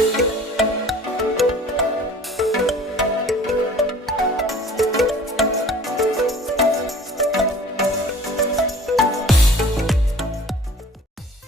Thank you.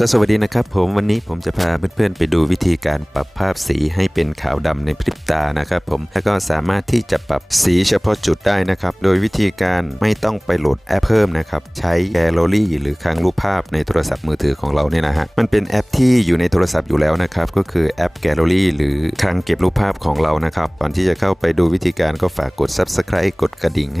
ก็สวัสดีนะครับผมวันนี้ผมจะพาเพื่อนๆไปดูวิธีการปรับภาพสีให้เป็นขาวดำในพริบตานะครับผมแล้วก็สามารถที่จะปรับสีเฉพาะจุดได้นะครับ โดยวิธีการไม่ต้องไปโหลดแอปเพิ่มนะครับ ใช้แกลเลอรี่หรือคลังรูปภาพในโทรศัพท์มือถือของเราเนี่ยนะฮะมันเป็นแอปที่อยู่ในโทรศัพท์อยู่แล้วนะครับ ก็คือแอปแกลเลอรี่หรือคลังเก็บรูปภาพของเรานะครับก่อนที่จะเข้าไปดูวิธีการก็ฝากกด Subscribe กดกระดิ่งใ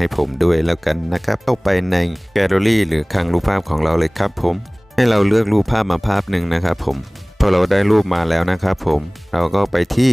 ห้ผมด้วยแล้วกันนะครับเข้าไปในแกลเลอรี่หรือคลังรูปภาพของเราเลยครับผม ให้เราเลือกรูปภาพมาภาพหนึ่งนะครับผมพอเราได้รูปมาแล้วนะครับผมเราก็ไปที่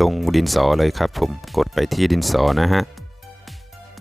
ตรงดินสอเลยครับผมกดไปที่ดินสอนะฮะ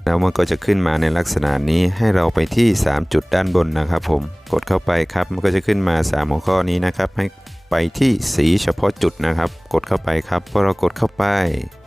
แล้วมันก็จะขึ้นมาในลักษณะนี้ให้เราไปที่ 3 จุดด้านบนนะครับผมกดเข้าไปครับมันก็จะขึ้นมา 3 หัวข้อนี้นะครับให้ไปที่สีเฉพาะจุดนะครับ กดเข้าไปครับพอเรากดเข้าไป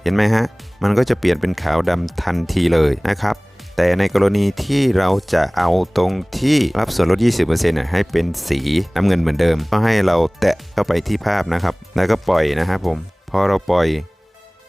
เห็นไหมฮะมันก็จะเปลี่ยนเป็นขาวดำทันทีเลยนะครับ แต่ในกรณีที่เราจะเอาตรงที่รับส่วนลด 20%เนี่ยให้เป็นสีน้ำเงินเหมือนเดิม ก็ให้เราแตะเข้าไปที่ภาพนะครับ แล้วก็ปล่อยนะครับผม พอเราปล่อย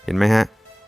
เห็นไหมฮะ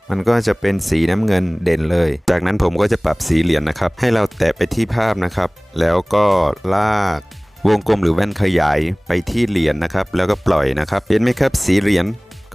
มันก็จะเป็นสีน้ำเงินเด่นเลย จากนั้นผมก็จะปรับสีเหรียญนะครับ ให้เราแตะไปที่ภาพนะครับ แล้วก็ลากวงกลมหรือแว่นขยายไปที่เหรียญนะครับ แล้วก็ปล่อยนะครับ เห็นไหมครับ สีเหรียญ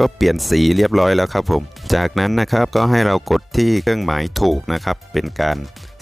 ก็เปลี่ยนสีเรียบร้อยแล้วครับผม จากนั้นนะครับก็ให้เรากดที่เครื่องหมายถูกนะครับ เป็นการ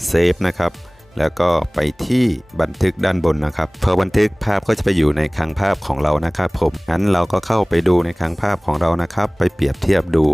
เซฟนะครับ แล้วก็ไปที่บันทึกด้านบนนะครับพอบันทึกภาพก็จะไปอยู่ในคลังภาพของเรานะครับผมงั้นเราก็เข้าไปดูในคลังภาพของเรานะครับ ไปเปรียบเทียบดู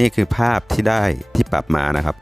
นี่คือภาพที่ได้ที่ปรับมานะครับ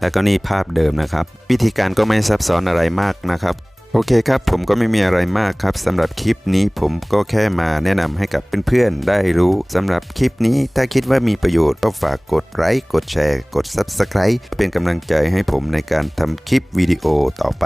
แล้วก็นี่ภาพเดิมนะครับ วิธีการก็ไม่ซับซ้อนอะไรมากนะครับ โอเคครับ ผมก็ไม่มีอะไรมากครับสำหรับคลิปนี้ผมก็แค่มาแนะนำให้กับเพื่อนๆ ได้รู้สำหรับคลิปนี้ถ้าคิดว่ามีประโยชน์ก็ฝากกดไลค์กดแชร์ กด Subscribe เป็นกำลังใจให้ผมในการทำคลิปวิดีโอต่อไป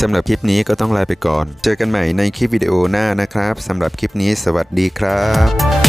สำหรับคลิปนี้ก็ต้องลาไปก่อน เจอกันใหม่ในคลิปวิดีโอหน้านะครับสำหรับคลิปนี้สวัสดีครับ